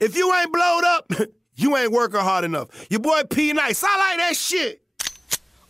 If you ain't blowed up, you ain't working hard enough. Your boy P Nyce, I like that shit.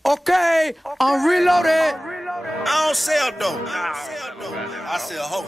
Okay, I'm reloaded. I don't sell dope. I sell hope.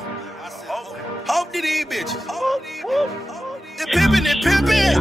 Hope to these bitches. The pimpin' and pimpin'.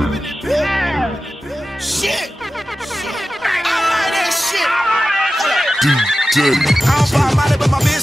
Shit. I like that shit. Hold up. I don't buy my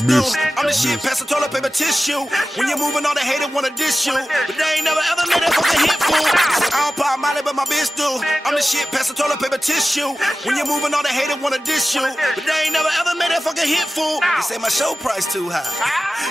do. I'm the shit, pass the toilet paper tissue. When you're moving, all the haters wanna dish you. But they ain't never ever made that fucking hit fool. I don't buy Molly, but my bitch do. I'm the shit, pass the toilet paper tissue. When you're moving, all the haters wanna dish you. But they ain't never ever made that fucking hit fool. They say my show price too high.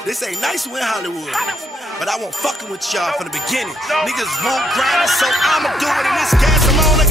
This ain't nice in Hollywood. But I won't fucking with y'all from the beginning. Niggas won't grind it, so I'ma do it. And this gas I'm on,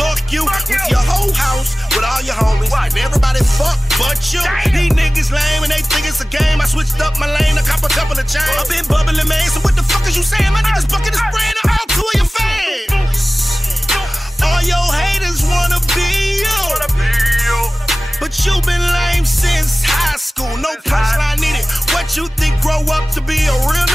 fuck you. With your whole house, with all your homies. And everybody fuck but you. These niggas lame and they think it's a game. I switched up my lane, I cop a couple of chains. I've been bubbling, man, so what the fuck is you saying? My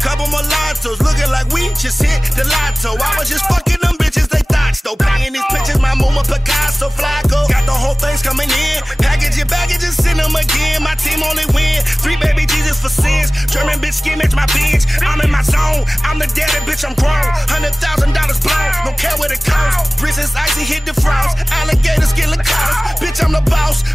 Couple mulattoes looking like we just hit the lotto. I was just fucking them bitches, they thought though. Paying these pictures, my mama Picasso Flaco. Got the whole things coming in. Package your baggage and send them again. My team only win. Three baby Jesus for sins. German bitch skin match my bitch. I'm in my zone. I'm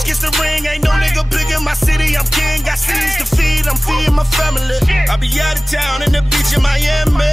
Bitch gets the ring. Ain't no nigga big in my city. I'm king. Got cities to feed. I'm feeding my family. I be out of town in the beach in Miami.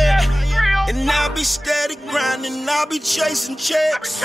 And I'll be steady grinding. I'll be chasing checks.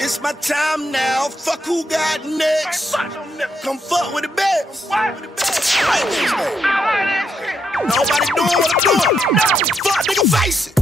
It's my time now. Fuck who got next. Come fuck with the best. Nobody doing what I'm doing. Fuck nigga face it.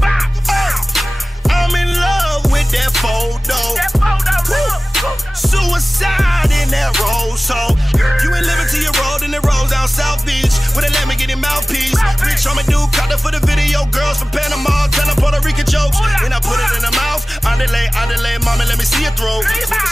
Underlay, underlay, mama, let me see your throat.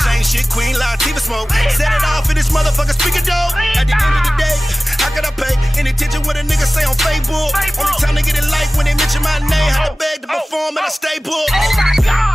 Same shit, Queen Latifah smoke. Set it off in this motherfucker speaker dope. At the end of the day, how could I pay any attention what a nigga say on Facebook? Only time they get it like when they mention my name. Had to oh. beg to oh. perform and I stay booked.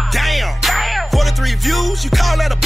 Damn. 43 views, you call that a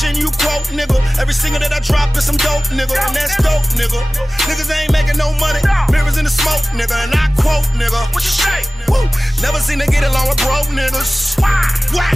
don't dope which and you quote, nigga. Every single that I drop is some dope, nigga. And that's dope, nigga. Niggas ain't making no money. Mirrors in the smoke, nigga. And I quote, nigga. What you say? Woo! Never seen they get along with broke niggas. Why? Why?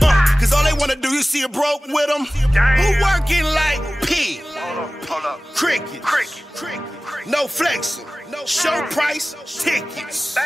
Uh, Cause all they wanna do, you see a broke with them. Who working like P? Cricket. No flexing. No show price tickets.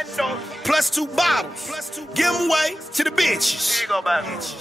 Plus two bottles. Give 'em away to the bitches.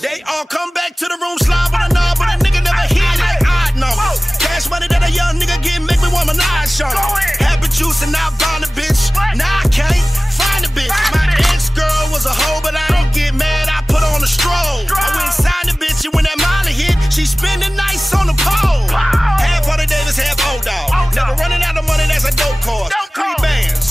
They all come back to the room, slide with a knob, but a nigga never hit it.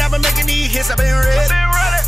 I've been making these hits. I've been ready.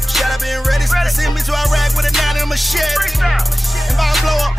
Shut up, been ready. ready. Send me to Iraq with a nine and a machete. If I blow up,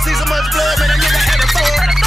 see so much blood, man, that nigga had to throw.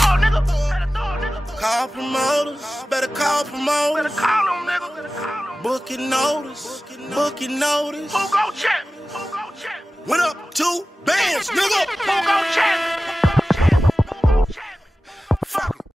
Call promoters, better call promoters. Better call them, nigga. Booking notice, booking notice. Who go check? Who go check? Went up two bands, nigga. Who go